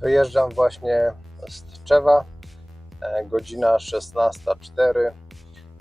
Wyjeżdżam właśnie z Tczewa, e, godzina 16.04.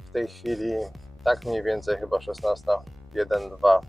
W tej chwili tak mniej więcej chyba 16.1.2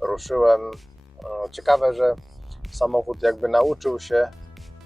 ruszyłem. E, Ciekawe, że samochód jakby nauczył się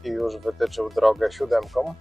i już wytyczył drogę siódemką.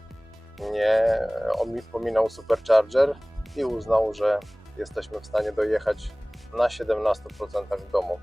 Nie omi- pominął Supercharger i uznał, że jesteśmy w stanie dojechać na 17% w domu.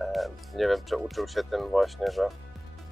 E, Nie wiem, czy uczył się tym właśnie, że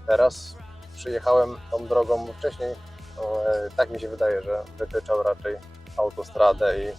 teraz przyjechałem tą drogą wcześniej. e, Tak mi się wydaje, że wytyczał raczej autostradę i e,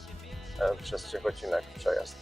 przez Ciechocinek przejazd.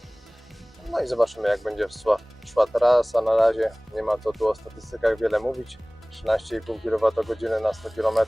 No i zobaczymy, jak będzie szła, szła trasa. Na razie nie ma co tu o statystykach wiele mówić. 13,5 kWh na 100 km,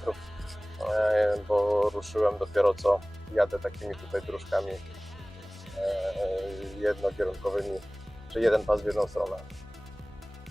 e, bo ruszyłem dopiero co jadę takimi tutaj dróżkami jednokierunkowymi, czy jeden pas w jedną stronę.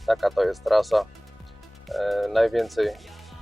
Taka to jest trasa. E, Najwięcej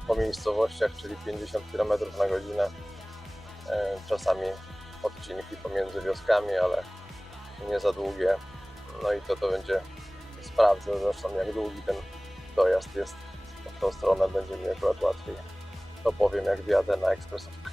po miejscowościach, czyli 50 km na godzinę. E, Czasami odcinki pomiędzy wioskami, ale nie za długie. No i to to będzie sprawdzę zresztą jak długi ten dojazd jest. W tą stronę będzie mi akurat łatwiej. To powiem jak wjadę na ekspresówkę.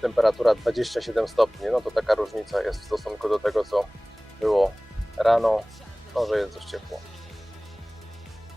Temperatura 27 stopni, no to taka różnica jest w stosunku do tego co było rano, no że jest dość ciepło.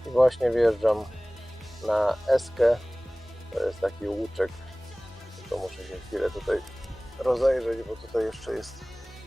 I właśnie wjeżdżam na Eskę. To jest taki łuczek. To muszę się chwilę tutaj rozejrzeć, bo tutaj jeszcze jest.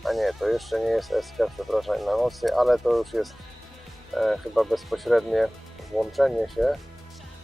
A nie, to jeszcze nie jest Eska, przepraszam na emocje, ale to już jest e, chyba bezpośrednie włączenie się.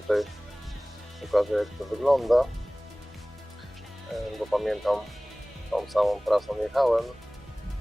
Tutaj pokażę jak to wygląda, e, bo pamiętam tą samą trasą jechałem,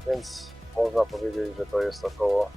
więc można powiedzieć, że to jest około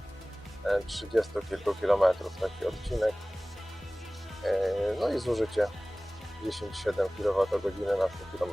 e, 30 kilku kilometrów taki odcinek. E, No i zużycie 10,7 kWh na 100 km.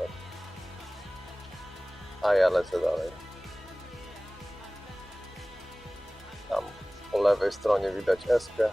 A ja lecę dalej. Tam po lewej stronie widać Eskę,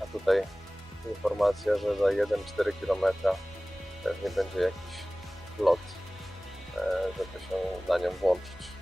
a tutaj informacja, że za 1-4 km pewnie będzie jakiś lot, e, żeby się na nią włączyć.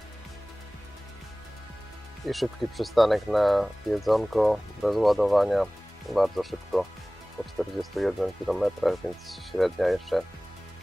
I szybki przystanek na jedzonko bez ładowania, bardzo szybko po 41 km, więc średnia jeszcze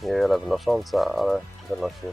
niewiele wnosząca, ale wynosi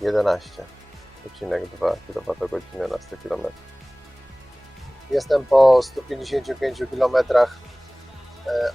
11,2 kWh na 100 km. Jestem po 155 km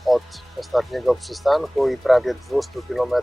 od ostatniego przystanku i prawie 200 km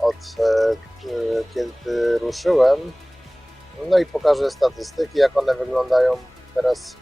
od e, kiedy ruszyłem. No i pokażę statystyki, jak one wyglądają teraz,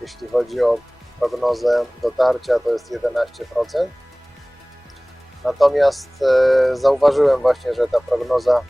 jeśli chodzi o prognozę dotarcia, to jest 11%. Natomiast e, zauważyłem właśnie, że ta prognoza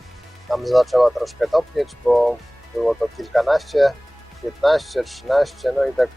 tam zaczęła troszkę topnieć, bo było to kilkanaście, 15, 13, no i tak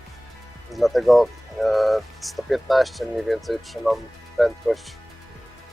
dlatego e, 115 mniej więcej trzymam prędkość,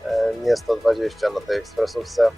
e, nie 120 na tej ekspresówce,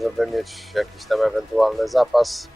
żeby mieć jakiś tam ewentualny zapas,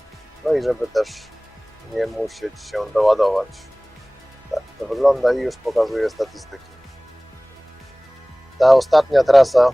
no i żeby też nie musieć się doładować. Tak to wygląda i już pokazuje statystyki. Ta ostatnia trasa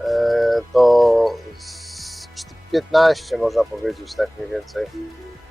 e, to z 15 można powiedzieć tak mniej więcej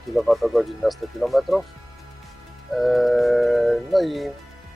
kilowatogodzin na 100 km. No i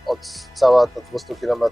od cała ta 200 km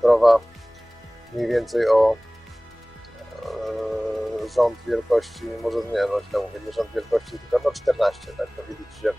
mniej więcej o e, rząd wielkości, może nie, no źle mówię, nie rząd wielkości, tylko no 14, tak to widzicie.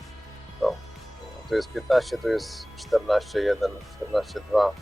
No, tu jest 15, tu jest 14,1, 14,2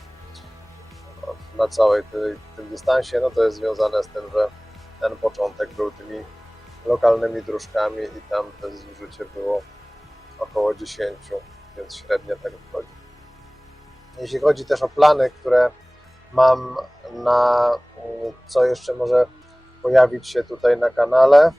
na całej tej, tym dystansie, no to jest związane z tym, że ten początek był tymi lokalnymi dróżkami i tam to zużycie było około 10, więc średnio tak wychodzi. Jeśli chodzi też o plany, które mam na co jeszcze może pojawić się tutaj na kanale,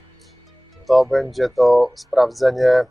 to będzie to sprawdzenie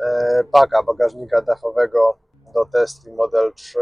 e, paka bagażnika dachowego do Tesla Model 3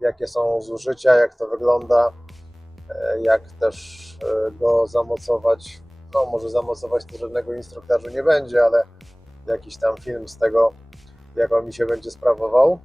jakie są zużycia, jak to wygląda, e, jak też e, go zamocować. No, może zamocować to żadnego instruktażu nie będzie, ale jakiś tam film z tego, jak on mi się będzie sprawował.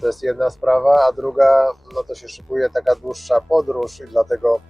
To jest jedna sprawa, a druga, no to się szykuje taka dłuższa podróż i dlatego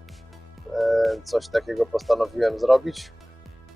coś takiego postanowiłem zrobić.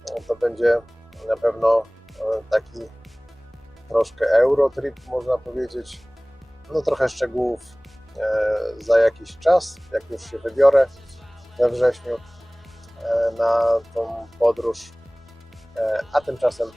No, To będzie na pewno e, taki troszkę Eurotrip, można powiedzieć. No trochę szczegółów e, za jakiś czas, jak już się wybiorę we wrześniu e, na tą podróż. E, a tymczasem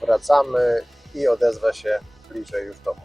wracamy i odezwę się bliżej już domu.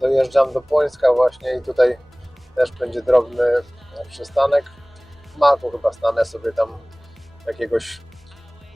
Dojeżdżam do Płońska właśnie i tutaj też będzie drobny przystanek. W Maku chyba stanę sobie tam jakiegoś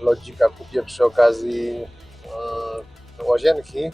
lodzika kupię przy okazji mm, łazienki.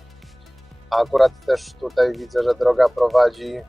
A akurat też tutaj widzę, że droga prowadzi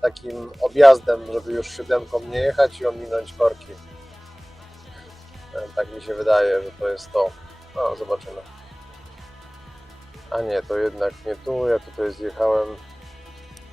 takim objazdem, żeby już siódemką nie jechać i ominąć korki. E, Tak mi się wydaje, że to jest to. No, zobaczymy. A nie, to jednak nie tu. Ja tutaj zjechałem.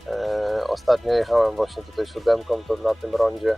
E, ostatnio jechałem właśnie tutaj siódemką, to na tym rondzie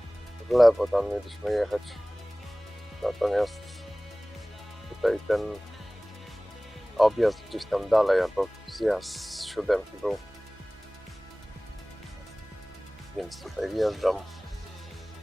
w lewo tam mieliśmy jechać. Natomiast tutaj ten objazd gdzieś tam dalej, albo zjazd z siódemki był. Więc tutaj wjeżdżam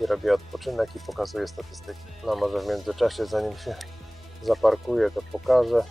i robię odpoczynek i pokazuję statystyki. No może w międzyczasie, zanim się zaparkuję, to pokażę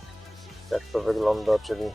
jak to wygląda, czyli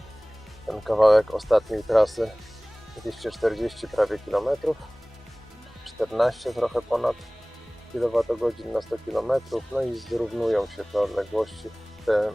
ten kawałek ostatniej trasy 240 prawie kilometrów 14 trochę ponad kWh na 100 km no i zrównują się te odległości te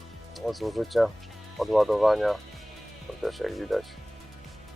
zużycia odładowania to też jak widać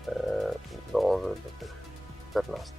e, dąży do tych 14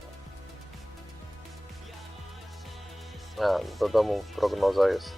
a, do domu prognoza jest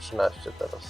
13 teraz.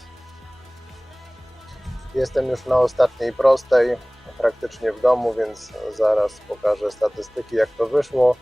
Jestem już na ostatniej prostej, praktycznie w domu, więc zaraz pokażę statystyki, jak to wyszło.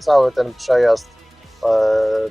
Cały ten przejazd, e,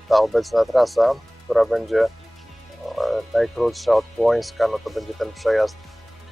ta obecna trasa, która będzie e, najkrótsza od Płońska, no to będzie ten przejazd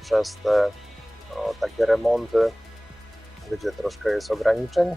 przez te no, takie remonty, gdzie troszkę jest ograniczeń,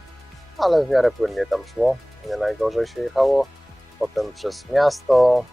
ale w miarę płynnie tam szło, nie najgorzej się jechało. Potem przez miasto,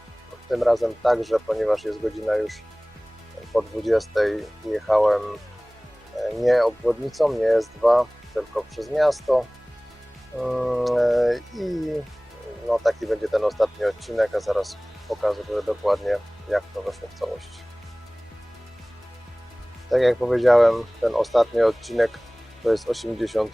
tym razem także, ponieważ jest godzina już po 20 jechałem nie obwodnicą, nie S2, tylko przez miasto. Mm, e, I no, taki będzie ten ostatni odcinek, a zaraz pokażę dokładnie jak to weszło w całości. Tak jak powiedziałem, ten ostatni odcinek to jest 80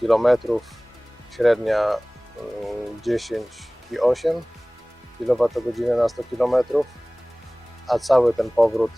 km, średnia mm, 10,8 kWh na 100 km a cały ten powrót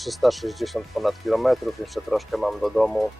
360 ponad kilometrów, jeszcze troszkę mam do domu,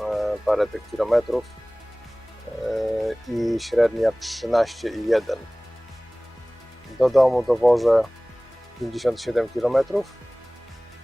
e, parę tych kilometrów e, i średnia 13,1. Do domu dowożę 57 km,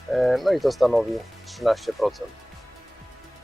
e, no i to stanowi 13%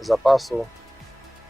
zapasu,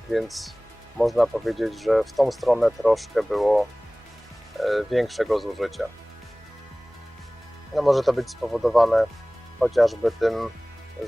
więc można powiedzieć, że w tą stronę troszkę było większego zużycia. No może to być spowodowane chociażby tym,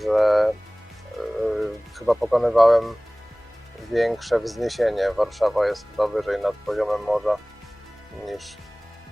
że yy, chyba pokonywałem większe wzniesienie. Warszawa jest chyba wyżej nad poziomem morza niż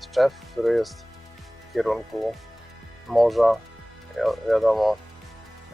Tczew, który jest w kierunku morza, wi- wiadomo,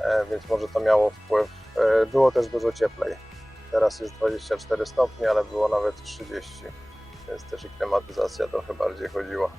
e, więc może to miało wpływ. E, Było też dużo cieplej. Teraz jest 24 stopnie, ale było nawet 30, więc też i klimatyzacja trochę bardziej chodziła.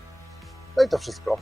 No i to wszystko,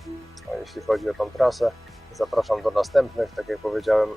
jeśli chodzi o tą trasę. Zapraszam do następnych. Tak jak powiedziałem,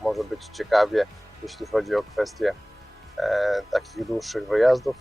może być ciekawie, jeśli chodzi o kwestie e, takich dłuższych wyjazdów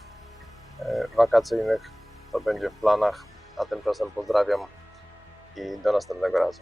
e, wakacyjnych. To będzie w planach. A tymczasem pozdrawiam i do następnego razu.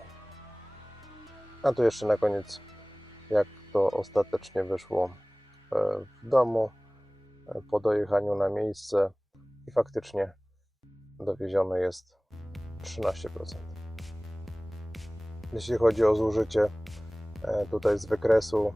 A tu jeszcze na koniec, jak to ostatecznie wyszło e, w domu e, po dojechaniu na miejsce i faktycznie dowieziony jest 13%. Jeśli chodzi o zużycie e, tutaj z wykresu,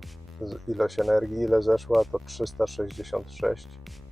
ilość energii, ile zeszła, to 366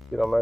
km,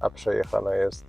a przejechane jest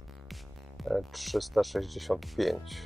e, 365,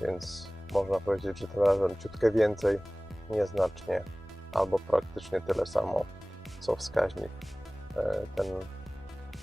więc można powiedzieć, że tym razem ciutkę więcej, nieznacznie, albo praktycznie tyle samo, co wskaźnik e, ten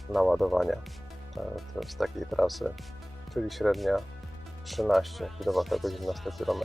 naładowania e, z takiej trasy, czyli średnia 13 kWh na 100 km.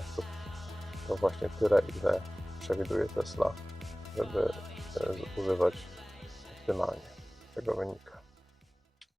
To właśnie tyle, ile przewiduje Tesla, żeby e, używać optymalnie. Tego wynika.